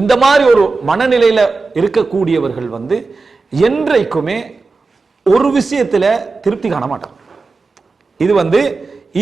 இந்த மாதிரி ஒரு மனநிலையில இருக்கக்கூடியவர்கள் வந்து என்றைக்குமே ஒரு விஷயத்துல திருப்தி காண மாட்டான் இது வந்து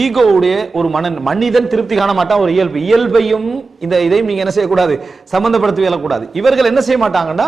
ஈகோவுடைய ஒரு மனன் மனிதன் திருப்தி காண மாட்டான் ஒரு இயல்பு. இயல்பையும் இந்த இதையும் நீங்க என்ன செய்யக்கூடாது? சம்பந்தப்படுத்தி கூடாது இவர்கள் என்ன செய்ய மாட்டாங்கன்னா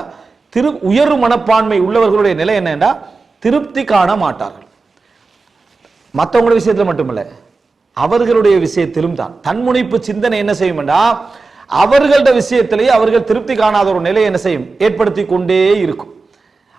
திரு உயர்வு மனப்பான்மை உள்ளவர்களுடைய நிலை என்னன்னா திருப்தி காண மாட்டார்கள். மற்றவங்களுடைய விஷயத்துல மட்டுமல்ல அவர்களுடைய விஷயத்திலும் தான். தன்முனைப்பு சிந்தனை என்ன செய்யும்டா அவர்களோட விஷயத்திலேயே அவர்கள் திருப்தி காணாத ஒரு நிலையை என்ன செய்யும்? ஏற்படுத்தி கொண்டே இருக்கும்.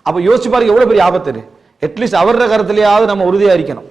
அப்போ யோசிச்சு பாருங்க எவ்வளோ பெரிய ஆபத்து அட்லீஸ்ட் அவரோட கருத்துலையாவது நம்ம உறுதியாக இருக்கணும்.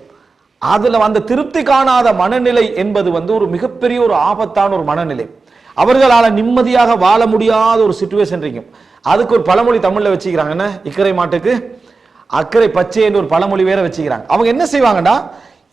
அதில் அந்த திருப்தி காணாத மனநிலை என்பது வந்து ஒரு மிகப்பெரிய ஒரு ஆபத்தான ஒரு மனநிலை. அவர்களால் நிம்மதியாக வாழ முடியாத ஒரு சுச்சுவேஷன் இருக்கும். அதுக்கு ஒரு பழமொழி தமிழில் வச்சுக்கிறாங்க. என்ன? இக்கரை மாட்டுக்கு அக்கறை பச்சை என்று ஒரு பழமொழி வேற வச்சுக்கிறாங்க. அவங்க என்ன செய்வாங்கன்னா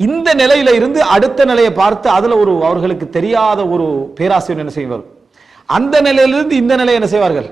இந்த நிலையில இருந்து அடுத்த நிலையை பார்த்து அதுல ஒரு அவர்களுக்கு தெரியாத ஒரு பேராசிரியர் என்ன செய்வார்? அந்த நிலையிலிருந்து இந்த நிலையை என்ன செய்வார்கள்?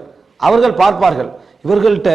அவர்கள் பார்ப்பார்கள். இவர்கள்ட்ட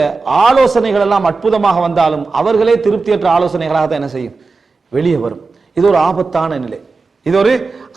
ஆலோசனைகள் எல்லாம் அற்புதமாக வந்தாலும் அவர்களே திருப்தியற்ற ஆலோசனைகளாக தான் என்ன செய்யும்? வெளியே வரும். இது ஒரு ஆபத்தான நிலை. இது ஒரு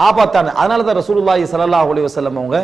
ஆபத்தான அதனால தான் ரசூலுல்லாஹி ஸல்லல்லாஹு அலைஹி வசல்லம் அவங்க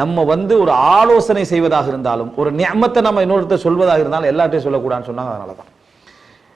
நம்ம வந்து ஒரு ஆலோசனை செய்வதாக இருந்தாலும் ஒரு நியமத்தை நம்ம இன்னொருத்தர் சொல்வதாக இருந்தாலும் எல்லாத்தையும் சொல்லக்கூடாதுன்னு சொன்னாங்க. அதனால தான்.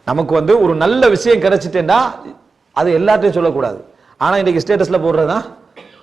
நமக்கு வந்து ஒரு நல்ல விஷயம் கிடைச்சிட்டேன்னா அது எல்லாத்தையும் சொல்லக்கூடாது. ஆனால் இன்றைக்கு ஸ்டேட்டஸில் போடுறதா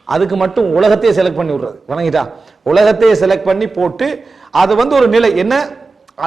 அதுக்கு மட்டும் உலகத்தையே செலக்ட் பண்ணி விடுறது. வணங்கிட்டா? உலகத்தையே செலக்ட் பண்ணி போட்டு அது வந்து ஒரு நிலை. என்ன?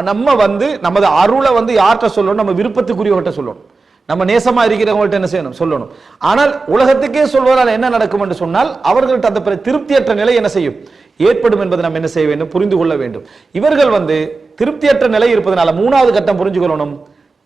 நம்ம வந்து நமது அருளை வந்து யார்கிட்ட சொல்லணும்? நம்ம விருப்பத்துக்குரியவர்கிட்ட சொல்லணும். நம்ம நேசமா இருக்கிறவங்கள்ட்ட என்ன செய்யணும்? சொல்லணும். ஆனால் உலகத்துக்கே சொல்வதால் என்ன நடக்கும் என்று சொன்னால் அவர்கள்ட்ட அந்த பிற- திருப்தியற்ற நிலை என்ன செய்யும்? ஏற்படும் என்பதை நம்ம என்ன செய்ய வேண்டும்? புரிந்து கொள்ள வேண்டும். இவர்கள் வந்து திருப்தியற்ற நிலை இருப்பதனால மூணாவது கட்டம் புரிஞ்சு கொள்ளணும்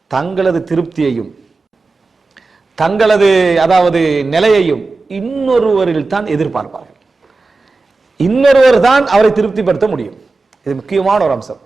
தங்களது திருப்தியையும். தங்களது அதாவது நிலையையும் இன்னொருவரில் தான் எதிர்பார்ப்பார்கள். இன்னொருவர் தான் அவரை திருப்திப்படுத்த முடியும். இது முக்கியமான ஒரு அம்சம்.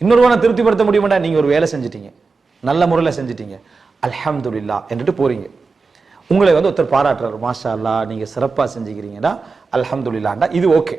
இன்னொருவனை திருப்திப்படுத்த முடியுமாடா நீங்க ஒரு வேலை செஞ்சிட்டீங்க. நல்ல முறையில் செஞ்சிட்டீங்க. அல்ஹம்துலில்லா என்றுட்டு போறீங்க. உங்களை வந்து ஒருத்தர் பாராட்டுறாரு. மாஷா அல்லா நீங்க செஞ்சுக்கிறீங்கன்னா செஞ்சுக்கிறீங்கடா. அல்ஹம்துலில்லாண்டா. இது ஓகே.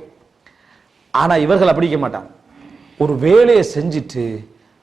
ஆனா இவர்கள் அப்படிக்க மாட்டாங்க. ஒரு வேலையை செஞ்சுட்டு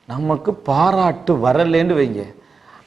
நமக்கு பாராட்டு வரலேன்னு வைங்க.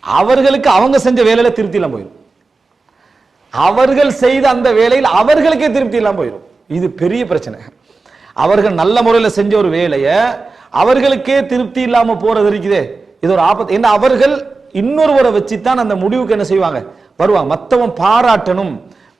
அவர்களுக்கு அவங்க செஞ்ச வேலையில திருப்தி எல்லாம் போயிடும் அவர்கள் செய்த அந்த வேலையில் அவர்களுக்கே திருப்தி இல்லாம போயிடும் இது பெரிய பிரச்சனை. அவர்கள் நல்ல முறையில செஞ்ச ஒரு வேலையை அவர்களுக்கே திருப்தி இல்லாம போறது இருக்குதே. இது ஒரு ஆபத்து ஏன்னா அவர்கள் இன்னொருவரை வச்சுத்தான் அந்த முடிவுக்கு என்ன செய்வாங்க? வருவாங்க. மத்தவன் பாராட்டணும்.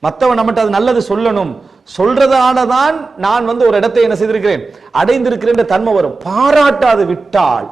மத்தவன் நம்மகிட்ட அது நல்லது சொல்லணும். சொல்றதால தான் நான் வந்து ஒரு இடத்தை என்ன செய்திருக்கிறேன்? அடைந்திருக்கிறேன் என்ற தன்மை வரும். பாராட்டாது விட்டால்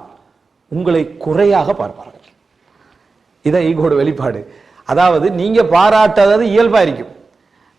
உங்களை குறையாக பார்ப்பார்கள். இதான் ஈகோட வெளிப்பாடு. அதாவது நீங்க பாராட்டாதது இயல்பா இருக்கும்.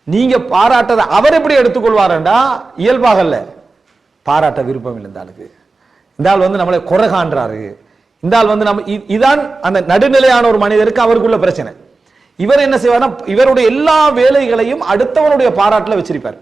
நீங்க பாராட்டதை அவர் எப்படி எடுத்துக்கொள்வாரண்டா? இயல்பாக பாராட்ட விருப்பம் இல்லை இந்த ஆளுக்கு. இந்த ஆள் வந்து நம்மளை குறை காண்றாரு. இந்த ஆள் வந்து நம்ம இ- இதான் அந்த நடுநிலையான ஒரு மனிதருக்கு அவருக்குள்ள பிரச்சனை. இவர் என்ன செய்வார்னா இவருடைய எல்லா வேலைகளையும் அடுத்தவனுடைய பாராட்டில் வச்சிருப்பார்.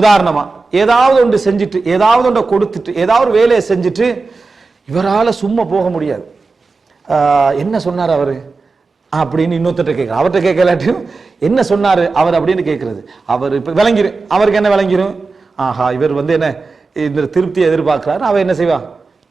உதாரணமா ஏதாவது ஒன்று செஞ்சுட்டு ஏதாவது ஒன்றை கொடுத்துட்டு ஏதாவது ஒரு வேலையை செஞ்சுட்டு இவரால் சும்மா போக முடியாது. என்ன சொன்னார் அவர்? அப்படின்னு இன்னொருத்தட்ட கேட்கலாம் அவர்கிட்ட கேட்கலாட்டியும் என்ன சொன்னார் அவர் அப்படின்னு கேட்கறது. அவர் இப்போ விளங்கிரும் அவருக்கு என்ன விளங்கிரும்? ஆஹா இவர் வந்து என்ன இந்த திருப்தியை எதிர்பார்க்குறாரு. அவர் என்ன செய்வா?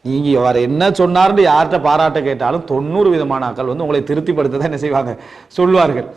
நீங்க அவர் என்ன சொன்னார்னு யார்கிட்ட பாராட்ட கேட்டாலும் தொண்ணூறு விதமான ஆக்கள் வந்து உங்களை திருப்திப்படுத்த தான் என்ன செய்வாங்க? சொல்வார்கள்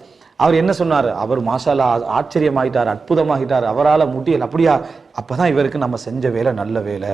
அவர் என்ன சொன்னார்? அவர் மாஷாலா ஆச்சரியமாகிட்டார் அற்புதமாகிட்டார். அவரால் முடியல. அப்படியா? அப்போ தான் இவருக்கு நம்ம செஞ்ச வேலை நல்ல வேலை.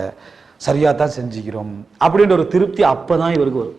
சரியாக தான் செஞ்சுக்கிறோம். அப்படின்ற ஒரு திருப்தி அப்போ தான் இவருக்கு வரும்.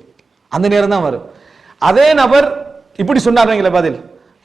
அந்த நேரம் தான் வரும். அதே நபர் இப்படி சொன்னாருங்களே பதில்.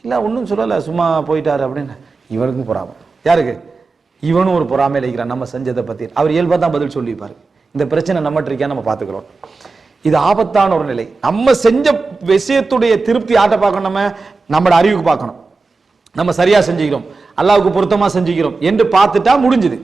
இல்லை ஒன்றும் சொல்லலை சும்மா போயிட்டாரு அப்படின்னு. இவனுக்கும் பொறாமை. யாருக்கு? இவனும் ஒரு பொறாமையில் இருக்கிறான் நம்ம செஞ்சதை பற்றி அவர் இயல்பாக தான் பதில் சொல்லிப்பார் இந்த பிரச்சனை நம்மகிட்ட இருக்கா நம்ம பார்த்துக்கிறோம். இது ஆபத்தான ஒரு நிலை. நம்ம செஞ்ச விஷயத்துடைய திருப்தி ஆட்ட பார்க்கணும் நம்ம? நம்மளோட அறிவுக்கு பார்க்கணும். நம்ம சரியாக செஞ்சுக்கிறோம். அல்லாவுக்கு பொருத்தமாக செஞ்சுக்கிறோம் என்று பார்த்துட்டா முடிஞ்சுது.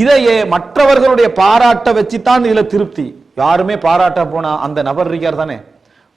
இதையே மற்றவர்களுடைய பாராட்டை வச்சுத்தான் இதில் திருப்தி. யாருமே பாராட்ட போனா அந்த நபர் இருக்கார் தானே?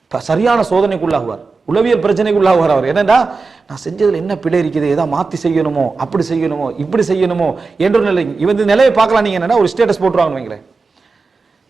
ப- சரியான சோதனைக்குள்ளாகுவார். உளவியல் பிரச்சனைக்குள்ளாகுவார் அவர். என்னடா நான் செஞ்சதில் என்ன பிழை இருக்குது? ஏதாவது மாற்றி செய்யணுமோ? அப்படி செய்யணுமோ? இப்படி செய்யணுமோ? என்ற நிலை. இவன் இந்த நிலையை பார்க்கலாம். நீங்கள் என்னன்னா ஒரு ஸ்டேட்டஸ் போட்டுருவாங்க வைங்களேன்.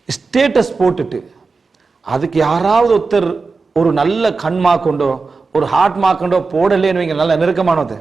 ஸ்டேட்டஸ் போட்டுட்டு அதுக்கு யாராவது ஒருத்தர் ஒரு நல்ல கண் மாக்கொண்டோ ஒரு ஹார்ட் மாக்கொண்டோ போடலேன்னு வைங்க. நல்ல நெருக்கமானது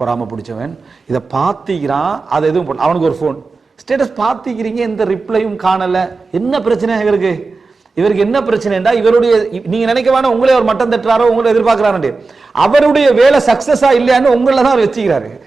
பொறாம பிடிச்சவன். இதை பார்த்திக்கிறான். அதை எதுவும் அவனுக்கு ஒரு ஃபோன் ஸ்டேட்டஸ் பார்த்துக்கிறீங்க எந்த ரிப்ளையும் காணலை. என்ன பிரச்சனை இவருக்கு? இவருக்கு என்ன பிரச்சனைடா இவருடைய நீங்க நினைக்க வேணாம் உங்களே அவர் மட்டம் தட்டுறாரோ உங்களை எதிர்பார்க்கிறாரு அவருடைய வேலை சக்சஸா இல்லையான்னு உங்களை தான் வச்சுக்கிறாரு.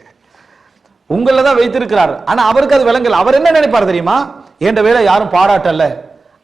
உங்களை தான் வைத்திருக்கிறார். ஆனா அவருக்கு அது விளங்கல. அவர் என்ன நினைப்பார் தெரியுமா? என்ற வேலை யாரும் பாராட்டல?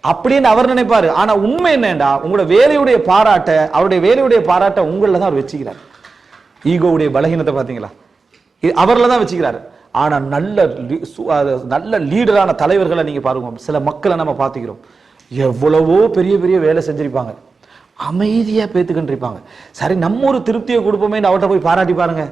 அப்படின்னு அவர் நினைப்பாரு. ஆனா உண்மை என்னண்டா உங்களோட வேலையுடைய பாராட்ட அவருடைய வேலையுடைய பாராட்ட உங்களை தான் அவர் வச்சுக்கிறார். ஈகோவுடைய பலகீனத்தை பாத்தீங்களா இ- அவர்ல தான் வச்சுக்கிறாரு. ஆனால் நல்ல நல்ல லீடரான தலைவர்களை நீங்கள் பாருங்க. சில மக்களை நம்ம பார்த்துக்கிறோம். எவ்வளவோ பெரிய பெரிய வேலை செஞ்சிருப்பாங்க. அமைதியாக பேத்துக்கின்றிருப்பாங்க. சரி நம்ம ஒரு திருப்தியை கொடுப்போமே அவர்கிட்ட போய் பாராட்டி பாருங்க.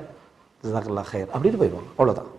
ஜஸாக்கல்லாஹ் அப்படின்னு போயிடுவாங்க. அவ்வளோதான்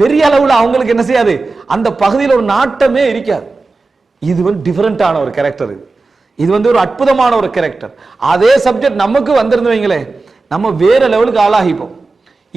பெரிய அளவில் அவங்களுக்கு என்ன செய்யாது? அந்த பகுதியில் ஒரு நாட்டமே இருக்காது. இது வந்து டிஃப்ரெண்ட்டான ஒரு கேரக்டர் இது. இது வந்து ஒரு அற்புதமான ஒரு கேரக்டர் அதே சப்ஜெக்ட் நமக்கு வந்திருந்தவங்களே நம்ம வேற லெவலுக்கு ஆளாகிப்போம்.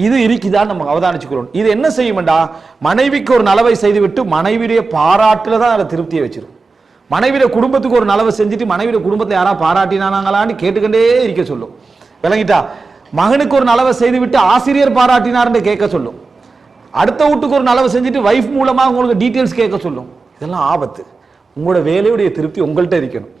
இது இருக்குதான்னு நம்ம அவதானிச்சுக்கிறோம். இது என்ன செய்யும்டா மனைவிக்கு ஒரு நலவை செய்துவிட்டு மனைவியுடைய பாராட்டில் தான் அதை திருப்தியை வச்சிடும் மனைவியுடைய குடும்பத்துக்கு ஒரு நலவை செஞ்சுட்டு மனைவியுடைய குடும்பத்தை யாரா பாராட்டினாங்களான்னு கேட்டுக்கண்டே இருக்க சொல்லும். விளங்கிட்டா? மகனுக்கு ஒரு நலவை செய்துவிட்டு ஆசிரியர் பாராட்டினார்னு கேட்க சொல்லும். அடுத்த வீட்டுக்கு ஒரு நலவை செஞ்சுட்டு வைஃப் மூலமாக உங்களுக்கு டீட்டெயில்ஸ் கேட்க சொல்லும். இதெல்லாம் ஆபத்து. உங்களோட வேலையுடைய திருப்தி உங்கள்கிட்ட இருக்கணும்.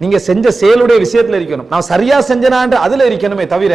நீங்கள் செஞ்ச செயலுடைய விஷயத்துல இருக்கணும். நான் சரியாக செஞ்சனான்ற அதில் இருக்கணுமே தவிர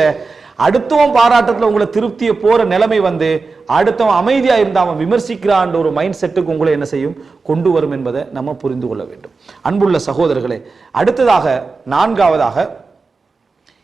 அடுத்தவன் பாராட்டத்தில் உங்களை திருப்தியை போற நிலைமை வந்து அடுத்தவன் அமைதியா இருந்தா அவன் விமர்சிக்கிறான்ற ஒரு மைண்ட் செட்டுக்கு உங்களை என்ன செய்யும்? கொண்டு வரும் என்பதை நம்ம புரிந்து கொள்ள வேண்டும். அன்புள்ள சகோதரர்களே அடுத்ததாக நான்காவதாக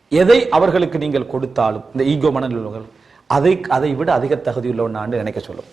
எதை அவர்களுக்கு நீங்கள் கொடுத்தாலும் இந்த ஈகோ மனநிலைகள் அதை அதை விட அதிக தகுதியுள்ளவன் நான் நினைக்க சொல்லும்.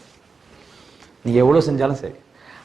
நீங்க எவ்வளவு செஞ்சாலும் சரி.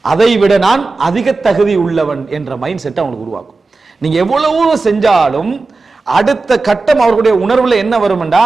அதை விட நான் அதிக தகுதி உள்ளவன் என்ற மைண்ட் செட்டை அவங்களுக்கு உருவாக்கும். நீங்க எவ்வளவு செஞ்சாலும் அடுத்த கட்டம் அவர்களுடைய உணர்வுல என்ன வரும்டா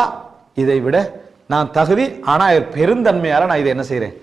இதை விட நான் தகுதி ஆனா பெருந்தன்மையால நான் இதை என்ன செய்யறேன்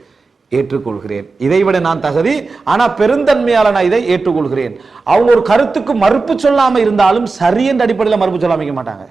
ஏற்றுக்கொள்கிறேன். இதை விட நான் தகுதி ஆனா பெருந்தன்மையால நான் இதை ஏற்றுக்கொள்கிறேன். அவங்க ஒரு கருத்துக்கு மறுப்பு சொல்லாம இருந்தாலும் சரி என்ற அடிப்படையில் மறுப்பு சொல்லாம மாட்டாங்க.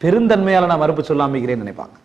பெருந்தன்மையால நான் மறுப்பு சொல்லாம இருக்கிறேன்னு நினைப்பாங்க.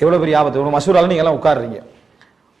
எவ்வளவு பெரிய ஆபத்து. ஒரு மசூரால நீங்க எல்லாம் உட்காடுறீங்க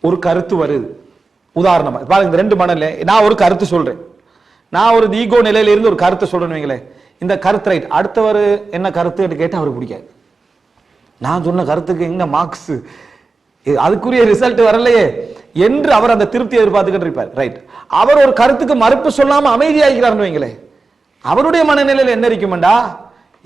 ஒரு கருத்து வருது. உதாரணமா பாருங்க இந்த ரெண்டு மணல நான் ஒரு கருத்து சொல்றேன். நான் ஒரு ஈகோ நிலையில இருந்து ஒரு கருத்தை சொல்றேன்னு வைங்களேன். இந்த கருத்து ரைட் அடுத்தவர் என்ன கருத்துன்னு கேட்டால் அவருக்கு பிடிக்காது. நான் சொன்ன கருத்துக்கு எங்க மார்க்ஸ் அதுக்குரிய ரிசல்ட் வரலையே என்று அவர் அந்த திருப்தி எதிர்பார்த்துக்கிட்டு இருப்பார் ரைட் அவர் ஒரு கருத்துக்கு மறுப்பு சொல்லாம அமைதியாகிறார்னு வைங்களே. அவருடைய மனநிலையில் என்ன இருக்குமெண்டா?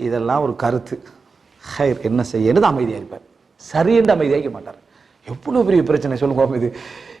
இதெல்லாம் ஒரு கருத்து. ஹைர் என்ன செய்யறது அமைதியாக இருப்பார் சரி என்று அமைதியாக மாட்டார். எவ்வளோ பெரிய பிரச்சனை சொல்லுங்க இது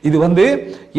இது வந்து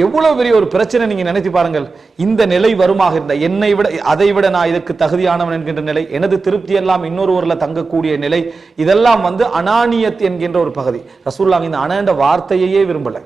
எவ்வளோ பெரிய ஒரு பிரச்சனை நீங்கள் நினைத்து பாருங்கள். இந்த நிலை வருமாக இருந்த என்னை விட அதை விட நான் இதுக்கு தகுதியானவன் என்கின்ற நிலை எனது திருப்தி எல்லாம் இன்னொருவரில் தங்கக்கூடிய நிலை இதெல்லாம் வந்து அனானியத் என்கின்ற ஒரு பகுதி. ரசூல்லாங்க இந்த அனன்ற வார்த்தையையே விரும்பலை.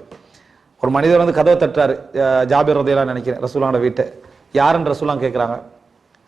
ஒரு மனிதர் வந்து கதவை தட்டுறாரு. ஜாபிர் ரதையெல்லாம் நினைக்கிறேன் ரசூலாவோட வீட்டை. யாருன்னு ரசூலாம் கேட்குறாங்க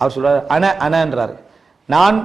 அவர் சொல்கிறார் அன அனன்றாரு. நான்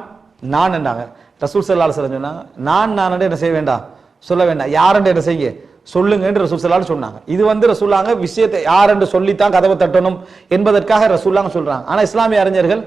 நான் என்றாங்க. ரசூல் செல்லால் அலுவலம் சொன்னாங்க நான் நான் என்ன செய்ய வேண்டாம்? சொல்ல வேண்டாம். யாருன்னு என்ன செய்ய சொல்லுங்க என்று சொன்னாங்க. இது வந்து ரசூல்லாங்க விஷயத்தை யார் என்று சொல்லித்தான் கதவை தட்டணும் என்பதற்காக ரசூல்லாங்க சொல்றாங்க. ஆனா இஸ்லாமிய அறிஞர்கள்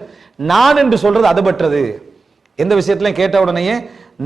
நான் என்று சொல்றது அதுபற்றது எந்த விஷயத்திலையும் கேட்ட உடனேயே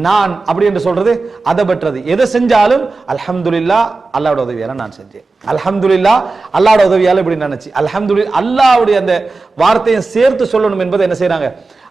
நான் அப்படி என்று சொல்றது அதபற்றது எதை செஞ்சாலும் அல்ஹம்துல்லா அல்லாவோட உதவியால நான் செஞ்சேன். அல்ஹம்துல்லா அல்லாவோட உதவியால இப்படி நினைச்சு. அல்ஹம்துலி அல்லாவுடைய அந்த வார்த்தையை சேர்த்து சொல்லணும் என்பதை என்ன செய்யறாங்க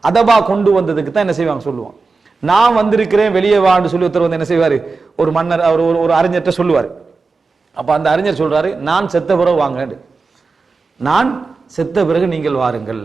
அதபா கொண்டு வந்ததுக்கு தான் என்ன செய்வாங்க சொல்லுவாங்க. நான் வந்திருக்கிறேன் வெளியே வான்னு சொல்லி ஒருத்தர் வந்து என்ன செய்வார்? ஒரு மன்னர் அவர் ஒரு ஒரு அறிஞர்கிட்ட சொல்லுவார். அப்போ அந்த அறிஞர் சொல்கிறாரு நான் செத்த பிறகு வாங்கண்டு நான் செத்த பிறகு நீங்கள் வாருங்கள்.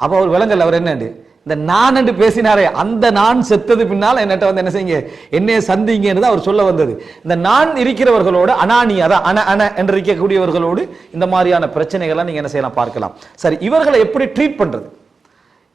அப்போ அவர் விளங்கல் அவர் என்னண்டு இந்த நான் என்று பேசினாரே அந்த நான் செத்தது பின்னால் என்னட்ட வந்து என்ன செய்யுங்க? என்னைய சந்திங்கன்னு அவர் சொல்ல வந்தது. இந்த நான் இருக்கிறவர்களோடு அனானி அதான் அன அன என்று இருக்கக்கூடியவர்களோடு இந்த மாதிரியான பிரச்சனைகள்லாம் நீங்கள் என்ன செய்யலாம் பார்க்கலாம். சரி இவர்களை எப்படி ட்ரீட் பண்ணுறது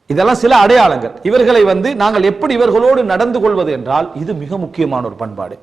இதெல்லாம் சில அடையாளங்கள். இவர்களை வந்து நாங்கள் எப்படி இவர்களோடு நடந்து கொள்வது என்றால் இது மிக முக்கியமான ஒரு பண்பாடு.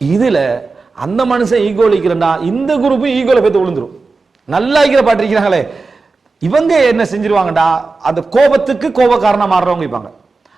இதுல அந்த மனுஷன் ஈகோலிக்கிறா இந்த குரூப்பும் ஈகோல போய் விழுந்துரும். நல்லா இருக்கிற பாட்டிருக்கிறாங்களே இவங்க என்ன செஞ்சிருவாங்கடா அந்த கோபத்துக்கு கோப காரணம் மாறுறவங்க இருப்பாங்க.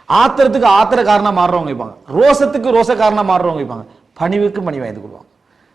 ஆத்திரத்துக்கு ஆத்திர காரணம் மாறுறவங்க இருப்பாங்க. ரோசத்துக்கு ரோச காரணம் மாறுறவங்க இருப்பாங்க. பணிவுக்கு பணி வாய்ந்து கொள்வாங்க.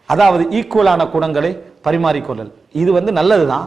அதாவது ஈக்குவலான குணங்களை பரிமாறிக்கொள்ளல். இது வந்து நல்லதுதான்.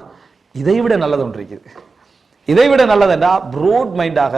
இதை விட நல்லது ஒன்று இருக்குது. இதை விட நல்லதென்றா ப்ரோட் மைண்டாக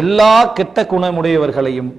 எல்லா கெட்ட குணமுடையவர்களையும்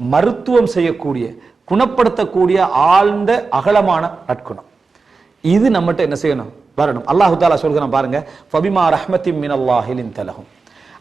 மருத்துவம் செய்யக்கூடிய குணப்படுத்தக்கூடிய ஆழ்ந்த அகலமான நற்குணம். இது நம்மகிட்ட என்ன செய்யணும்? வரணும். அல்லாஹு தாலா சொல்கிறான் பாருங்க ஃபபிமா ரஹ்மத்தின் மின் அல்லாஹிலின் தலகும்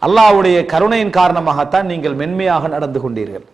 அல்லாஹ்வுடைய கருணையின் காரணமாகத்தான் நீங்கள் மென்மையாக நடந்து கொண்டீர்கள்.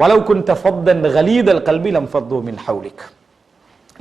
வலவு குந்த ஃபத்தன் கலீதல் கல்வி லம் ஃபத்து மின் ஹவுலிக்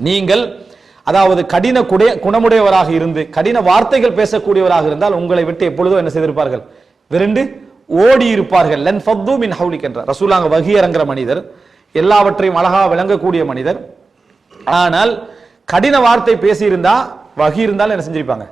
நீங்கள் அதாவது கடின குடைய குணமுடையவராக இருந்து கடின வார்த்தைகள் பேசக்கூடியவராக இருந்தால் உங்களை விட்டு எப்பொழுதும் என்ன செய்திருப்பார்கள்? விரண்டு ஓடி இருப்பார்கள் லன் ஃபத்து மின் ஹவுலிக் என்ற ரசூலாங்க வகியரங்கிற மனிதர் எல்லாவற்றையும் அழகாக விளங்கக்கூடிய மனிதர். ஆனால் கடின வார்த்தை பேசியிருந்தா வகி இருந்தாலும் என்ன செஞ்சிருப்பாங்க?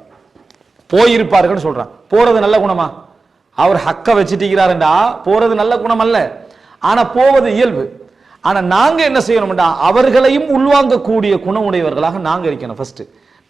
போயிருப்பார்கள்னு சொல்றான். போறது நல்ல குணமா? அவர் ஹக்க வச்சுட்டீங்கிறாருண்டா போறது நல்ல குணம் அல்ல ஆனா போவது இயல்பு. ஆனா நாங்க என்ன செய்யணும்டா? அவர்களையும் உள்வாங்கக்கூடிய குணம் உடையவர்களாக நாங்க இருக்கணும் ஃபர்ஸ்ட்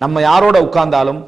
நம்ம யாரோட உட்கார்ந்தாலும்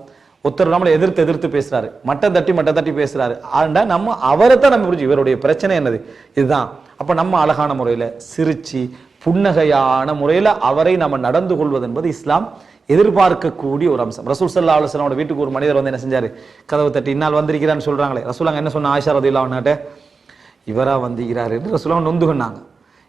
ஒருத்தர் நம்மளை எதிர்த்து எதிர்த்து பேசுறாரு. மட்டம் தட்டி மட்டம் தட்டி பேசுறாரு. ஆண்டா நம்ம அவரை தான் நம்ம புரிஞ்சு இவருடைய பிரச்சனை என்னது? இதுதான். அப்ப நம்ம அழகான முறையில சிரிச்சு புன்னகையான முறையில் அவரை நம்ம நடந்து கொள்வது என்பது இஸ்லாம் எதிர்பார்க்கக்கூடிய ஒரு அம்சம். ரசூல் சல்லா அலுவலனோட வீட்டுக்கு ஒரு மனிதர் வந்து என்ன செஞ்சார்? கதவு தட்டி இன்னால் வந்திருக்கிறான்னு சொல்கிறாங்களே ரசூலாங்க என்ன சொன்ன? ஆயிஷா ரதில்லா அவனாட்ட இவரா வந்திருக்கிறாரு என்று ரசூலாங்க நொந்துகன்னாங்க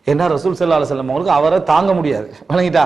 ஏன்னா ரசூல் சல்லா அலுவலம் அவங்களுக்கு அவரை தாங்க முடியாது. வழங்கிட்டா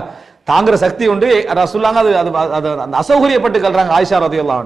தாங்குற சக்தி உண்டு. ரசூல்லாங்க அது அது அது அந்த அசௌகரியப்பட்டு கல்றாங்க ஆயிஷா ரதில்லா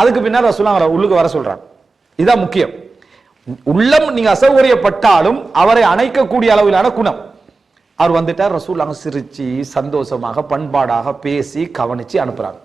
அதுக்கு பின்னால் ரசூலாங்க அவரை உள்ளுக்கு வர சொல்றாங்க. இதான் முக்கியம். உள்ளம் நீங்க அசௌகரியப்பட்டாலும் அவரை அணைக்கக்கூடிய அளவிலான குணம். அவர் வந்துட்டார் ரசூல்லாங்க சிரிச்சு சந்தோஷமாக பண்பாடாக பேசி கவனிச்சு அனுப்புறாங்க.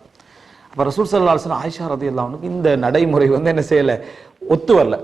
அப்ப ரசூல் சல்லா அலுவலம் ஆயிஷா ரதி இந்த நடைமுறை வந்து என்ன செய்யல? ஒத்து வரல.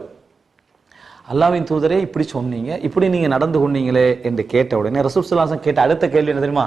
அல்லாவின் தூதரே இப்படி சொன்னீங்க இப்படி நீங்க நடந்து கொண்டீங்களே என்று கேட்ட உடனே ரசூல் சுல்லாசன் கேட்ட அடுத்த கேள்வி என்ன தெரியுமா?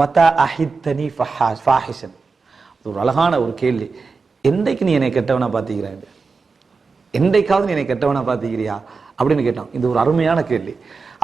மதா அஹித்தனி ஃபாஹிஷன். அது ஒரு அழகான ஒரு கேள்வி. என்றைக்கு நீ என்னை கெட்டவனா பாத்தீங்கிறேன் என்றைக்காவது நீ என்னை கெட்டவனா பார்த்துக்கிறியா அப்படின்னு கேட்டான். இது ஒரு அருமையான கேள்வி.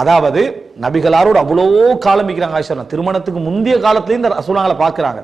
அதாவது நபிகளாரோடு அவ்வளோ காலம் வைக்கிறாங்க ஆயிஷா. திருமணத்துக்கு முந்தைய காலத்துலேயும் இந்த ரசூலாங்களை பார்க்குறாங்க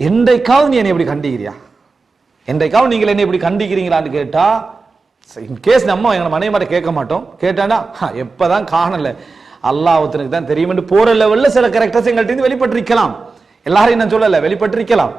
என்றைக்காவது நீ என்னை இப்படி கண்டிக்கிறியா? என்றைக்காவது நீங்கள் என்னை இப்படி கண்டிக்கிறீங்களான்னு கேட்டால் இன்கேஸ் நம்ம எங்களை மனைவி கேட்க மாட்டோம் கேட்டாண்டா "ஹா, எப்பதான் காணல. அல்லாஹ் ஒருத்தனுக்கு தான் தெரியும் போற லெவல்ல சில கேரக்டர்ஸ் எங்கள்ட்ட வெளிப்பட்டிருக்கலாம். எல்லாரையும் நான் சொல்லல வெளிப்பட்டிருக்கலாம்.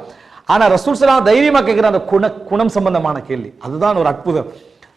ஆனா ரசூல் சலாம் தைரியமா கேட்கிற அந்த குண குணம் சம்பந்தமான கேள்வி. அதுதான் ஒரு அற்புதம்.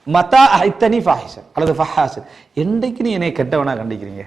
மத்தா ஐத்தனி ஃபாஹிஷன் அல்லது ஃபஹாசன் என்றைக்கு நீ என்னை கெட்டவனா கண்டிக்கிறீங்க?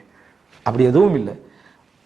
அப்படி எதுவும் இல்லை.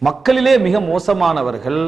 மக்களிலே மிக மோசமானவர்கள்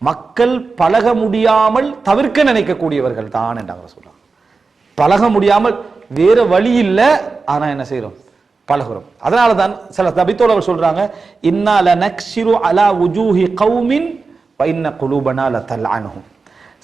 மக்கள் பழக முடியாமல் தவிர்க்க நினைக்கக்கூடியவர்கள் தான் என்றாங்க சொல்றாங்க பழக முடியாமல் வேற வழி இல்லை ஆனால் என்ன செய்கிறோம் பழகுறோம். அதனால தான் சில தபித்தோழர்கள் சொல்றாங்க இன்னால நக்ஷிரு அலா உஜூஹி கௌமின் வைன்ன குலூபனா லதல்அனுஹும்.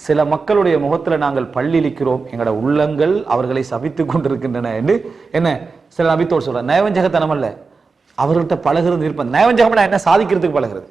சில மக்களுடைய முகத்தில் நாங்கள் பள்ளிலிக்கிறோம் எங்களோட உள்ளங்கள் அவர்களை சபித்து கொண்டிருக்கின்றன என்று. என்ன? சில நபித்தோடு சொல்கிறேன் நயவஞ்சகத்தனம் அல்ல அவர்கள்ட்ட பழகிறது இருப்பது நயவஞ்சகம்னா என்ன? சாதிக்கிறதுக்கு பழகிறது.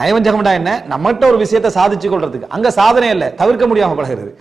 நயவஞ்சகம்டா என்ன? நம்மகிட்ட ஒரு விஷயத்தை சாதிச்சு கொள்றதுக்கு. அங்க சாதனை இல்லை தவிர்க்க முடியாம பழகுறது.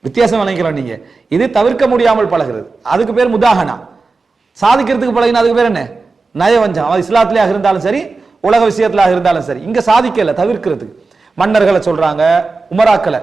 வித்தியாசம் நினைக்கிறோம் நீங்க. இது தவிர்க்க முடியாமல் பழகுறது. அதுக்கு பேர் முதாகனா. சாதிக்கிறதுக்கு பழகினா அதுக்கு பேர் என்ன? நயவஞ்சம் அது இஸ்லாத்திலேயாக இருந்தாலும் சரி உலக விஷயத்திலாக இருந்தாலும் சரி. இங்க சாதிக்கல தவிர்க்கிறதுக்கு. மன்னர்களை சொல்றாங்க உமராக்களை.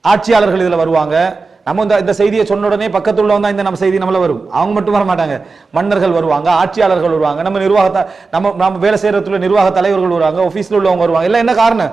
ஆட்சியாளர்கள் இதுல வருவாங்க. நம்ம இந்த இந்த செய்தியை சொன்ன உடனே பக்கத்தில் உள்ளவங்க தான் இந்த நம்ம செய்தி நம்மள வரும். அவங்க மட்டும் வர மாட்டாங்க. மன்னர்கள் வருவாங்க ஆட்சியாளர்கள் வருவாங்க. நம்ம நிர்வாகத்தை நம்ம நம்ம வேலை செய்யறதுல நிர்வாக தலைவர்கள் வருவாங்க ஆஃபீஸில் உள்ளவங்க வருவாங்க. எல்லாம் என்ன காரணம்?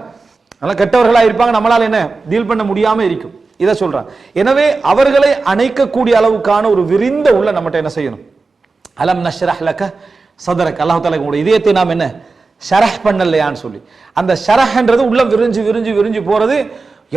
நல்லா கெட்டவர்களாக இருப்பாங்க. நம்மளால என்ன? டீல் பண்ண முடியாம இருக்கும். இதை சொல்றான். எனவே அவர்களை அணைக்கக்கூடிய அளவுக்கான ஒரு விரிந்த உள்ள நம்மகிட்ட என்ன செய்யணும்? அலம் நஷ்ரஹ் லக சதரக். அல்லாஹால உங்களுடைய இதயத்தை நாம் என்ன? ஷரஹ் பண்ணலையான்னு சொல்லி. அந்த ஷரஹ்ன்றது உள்ளம் விரிஞ்சு விரிஞ்சு விரிஞ்சு போறது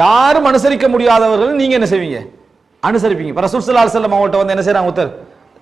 யாரும் அனுசரிக்க முடியாதவர்கள் நீங்க என்ன செய்வீங்க? அனுசரிப்பீங்க. இப்ப ரசூல் ஸல்லல்லாஹு அவங்கள்ட்ட வந்து என்ன செய்றாங்க ஒருத்தர்?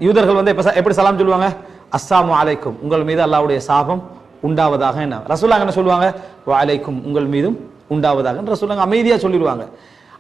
யூதர்கள் வந்து எப்ப எப்படி சலாம் சொல்லுவாங்க? அஸ்ஸாமு அலைக்கும். உங்கள் மீது அல்லாவுடைய சாபம் உண்டாவதாக என்ன? ரசூலாங்க என்ன சொல்லுவாங்க? வ அலைக்கும் உங்கள் மீதும் உண்டாவதாக ரசூலாங்க அமைதியா சொல்லிடுவாங்க.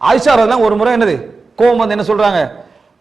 ஆயிஷா ரதெல்லாம் ஒரு முறை என்னது கோபம் வந்து என்ன சொல்றாங்க?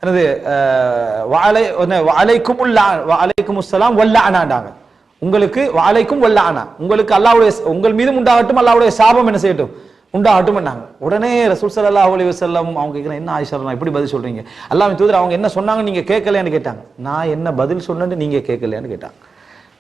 என்னது வாழை என்ன வாழைக்கும் உள்ள வாழைக்கும் வஅலைக்கும் அஸ்ஸலாம் வல்லஅனாண்டாங்க உங்களுக்கு வஅலைக்கும் வல்லஅனா. உங்களுக்கு அல்லாஹ்வுடைய உங்கள் மீதும் உண்டாகட்டும் அல்லாவுடைய சாபம் என்ன செய்யட்டும் உண்டாகட்டும் பண்ணாங்க உடனே ரசூல் சல்லா அலி வசல்லம் அவங்க கேட்குறேன் என்ன ஆயிஷா எப்படி இப்படி பதில் சொல்றீங்க? அல்லாஹ்வின் தூதர் அவங்க என்ன சொன்னாங்க நீங்க கேட்கலையான்னு கேட்டாங்க. நான் என்ன பதில் சொன்னேன்னு நீங்க கேட்கலையான்னு கேட்டாங்க.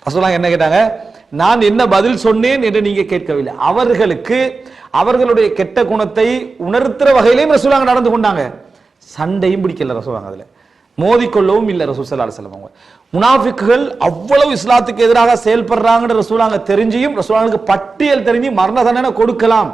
ரசூலுல்லாஹ் என்ன கேட்டாங்க? நான் என்ன பதில் சொன்னேன் என்று நீங்க கேட்கவில்லை. அவர்களுக்கு அவர்களுடைய கெட்ட குணத்தை உணர்த்துற வகையிலையும் ரசூலாங்க நடந்து கொண்டாங்க. சண்டையும் பிடிக்கல ரசூலாங்க அதுல. மோதிக்கொள்ளவும் இல்லை ரசூல் சல்லா அலுவலம் அவங்க. முனாஃபிக்குகள் அவ்வளவு இஸ்லாத்துக்கு எதிராக செயல்படுறாங்கன்னு ரசூலாங்க தெரிஞ்சியும் ரசூலாங்களுக்கு பட்டியல் தெரிஞ்சு மரண தண்டனை கொடுக்கலாம்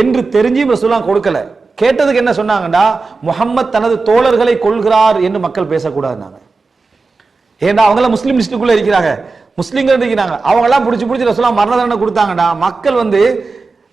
என்று தெரிஞ்சியும் ரசூலாங்க கொடுக்கல. கேட்டதுக்கு என்ன சொன்னாங்கன்னா முஹம்மத் தனது தோழர்களை கொள்கிறார் என்று மக்கள் பேசக்கூடாதுன்னாங்க. ஏன்னா அவங்களாம் முஸ்லீம் லிஸ்ட்டுக்குள்ள இருக்கிறாங்க. முஸ்லீம்கள் இருக்கிறாங்க அவங்கெல்லாம் பிடிச்சி பிடிச்சி ரசூலா மரண தண்டனை கொடுத்தாங்கடா. மக்கள் வந்து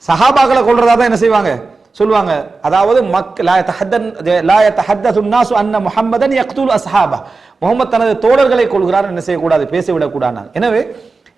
சஹாபாக்களை கொள்றதா தான் என்ன செய்வாங்க? சொல்லுவாங்க. அதாவது மக்கள் அன்ன முஹம்மதன் யக்தூல் அசஹாபா முகமது தனது தோழர்களை கொள்கிறார் என்ன செய்யக்கூடாது? பேசிவிடக்கூடாது எனவே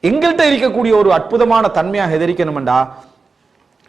எங்கள்கிட்ட இருக்கக்கூடிய ஒரு அற்புதமான தன்மையாக எதிர்க்கணும்டா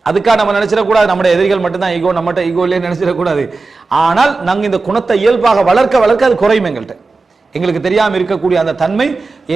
அதுக்காக நம்ம நினைச்சிடக்கூடாது. நம்முடைய எதிரிகள் மட்டும்தான் ஈகோ நம்மகிட்ட ஈகோ இல்லையே நினைச்சிடக்கூடாது. ஆனால் நாங்கள் இந்த குணத்தை இயல்பாக வளர்க்க வளர்க்க அது குறையும் எங்கள்கிட்ட. எங்களுக்கு தெரியாம இருக்கக்கூடிய அந்த தன்மை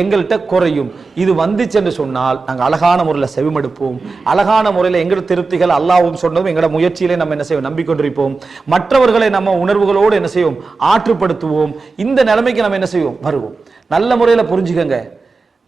எங்கள்கிட்ட குறையும். இது வந்துச்சு என்று சொன்னால் நாங்கள் அழகான முறையில் செவிமடுப்போம். அழகான முறையில் எங்களோட திருப்திகள் அல்லாவும் சொன்னதும் எங்களோட முயற்சியிலே நம்ம என்ன செய்வோம்? நம்பிக்கொண்டிருப்போம். மற்றவர்களை நம்ம உணர்வுகளோடு என்ன செய்வோம்? ஆற்றுப்படுத்துவோம். இந்த நிலைமைக்கு நம்ம என்ன செய்வோம்? வருவோம். நல்ல முறையில் புரிஞ்சுக்கங்க.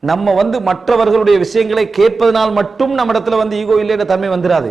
நம்ம வந்து மற்றவர்களுடைய விஷயங்களை கேட்பதனால் மட்டும் நம்ம இடத்துல வந்து ஈகோ இல்லைன்ற தன்மை வந்துடாது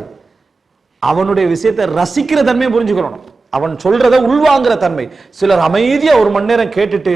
அவனுடைய விஷயத்தை ரசிக்கிற தன்மையை புரிஞ்சுக்கிறோம் அவன் சொல்றத உள்வாங்குற தன்மை. சிலர் அமைதியா ஒரு மணி நேரம் கேட்டுட்டு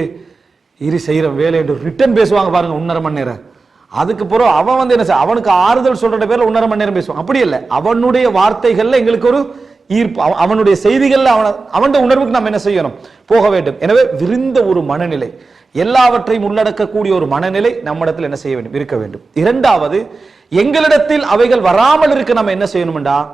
இரு செய்கிற வேலை என்று ரிட்டன் பேசுவாங்க பாருங்க ஒன்றரை மணி நேரம். அதுக்கு பிறகு அவன் வந்து என்ன அவனுக்கு ஆறுதல் சொல்ற பேர்ல ஒன்றரை மணி நேரம் பேசுவான். அப்படி இல்லை. அவனுடைய வார்த்தைகள்ல எங்களுக்கு ஒரு ஈர்ப்பு. அவ- அவனுடைய செய்திகள்ல அவன அவனுடைய உணர்வுக்கு நாம் என்ன செய்யணும்? போக வேண்டும். எனவே விரிந்த ஒரு மனநிலை. எல்லாவற்றையும் உள்ளடக்கக்கூடிய ஒரு மனநிலை நம்மிடத்தில் என்ன செய்ய வேண்டும்? இருக்க வேண்டும். இரண்டாவது எங்களிடத்தில் அவைகள் வராமல் இருக்க நம்ம என்ன செய்யணும்டா?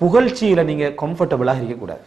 புகழ்ச்சியில நீங்க கம்ஃபர்டபுளாக இருக்கக்கூடாது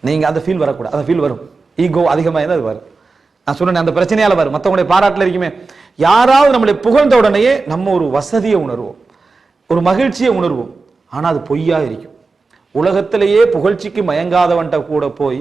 நீங்க அந்த ஃபீல் வரக்கூடாது. அந்த ஃபீல் வரும். ஈகோ அதிகமாக இருந்தால் அது வரும். நான் சொன்னேன் அந்த பிரச்சனையால வரும். மற்றவங்களுடைய பாராட்டில் இருக்குமே. யாராவது நம்மளை புகழ்ந்த உடனேயே நம்ம ஒரு வசதியை உணர்வோம். ஒரு மகிழ்ச்சியை உணர்வோம். ஆனால் அது பொய்யா இருக்கும். உலகத்திலேயே புகழ்ச்சிக்கு மயங்காதவன்ட்ட கூட போய்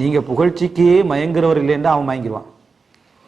நீங்கள் புகழ்ச்சிக்கே மயங்குறவர் இல்லைன்னா அவன் மயங்கிடுவான்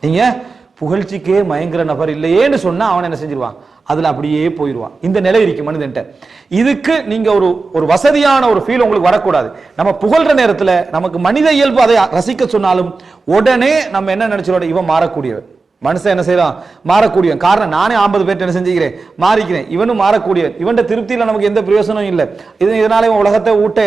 நீங்கள் புகழ்ச்சிக்கே மயங்குற நபர் இல்லையேன்னு சொன்னால் அவன் என்ன செஞ்சிருவான்? அதுல அப்படியே போயிடுவான். இந்த நிலை இருக்கு மனிதன்ட்ட. இதுக்கு நீங்க ஒரு ஒரு வசதியான ஒரு ஃபீல் உங்களுக்கு வரக்கூடாது. நம்ம புகழ்ற நேரத்துல நமக்கு மனித இயல்பு அதை ரசிக்க சொன்னாலும் உடனே நம்ம என்ன நினைச்சிரோட இவன் மாறக்கூடியவன். மனுஷன் என்ன செய்யறான்? மாறக்கூடியவன். காரணம் நானே ஐம்பது பேர்ட்ட என்ன செஞ்சுக்கிறேன்? மாறிக்கிறேன். இவனும் மாறக்கூடியவன். இவன்ட திருப்தியில நமக்கு எந்த பிரயோசனமும் இல்லை. இது இதனால இவன் உலகத்தை ஊட்ட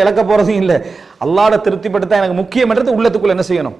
இழக்க போறதும் இல்லை. அல்லாட திருப்திப்படுத்த எனக்கு முக்கியமன்றது உள்ளத்துக்குள்ள என்ன செய்யணும்?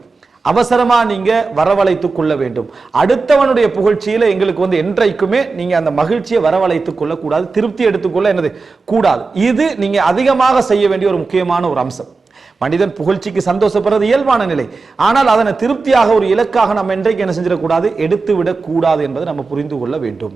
அவசரமா நீங்க வரவழைத்துக் கொள்ள வேண்டும். அடுத்தவனுடைய புகழ்ச்சியில எங்களுக்கு வந்து என்றைக்குமே நீங்க அந்த மகிழ்ச்சியை வரவழைத்துக் கொள்ள கூடாது திருப்தி எடுத்துக்கொள்ள என்னது? கூடாது. இது நீங்க அதிகமாக செய்ய வேண்டிய ஒரு முக்கியமான ஒரு அம்சம். மனிதன் புகழ்ச்சிக்கு சந்தோஷப்படுறது இயல்பான நிலை. ஆனால் அதனை திருப்தியாக ஒரு இலக்காக நம்ம என்றைக்கு என்ன செஞ்சிடக்கூடாது? எடுத்து விடக்கூடாது என்பதை நம்ம புரிந்து கொள்ள வேண்டும்.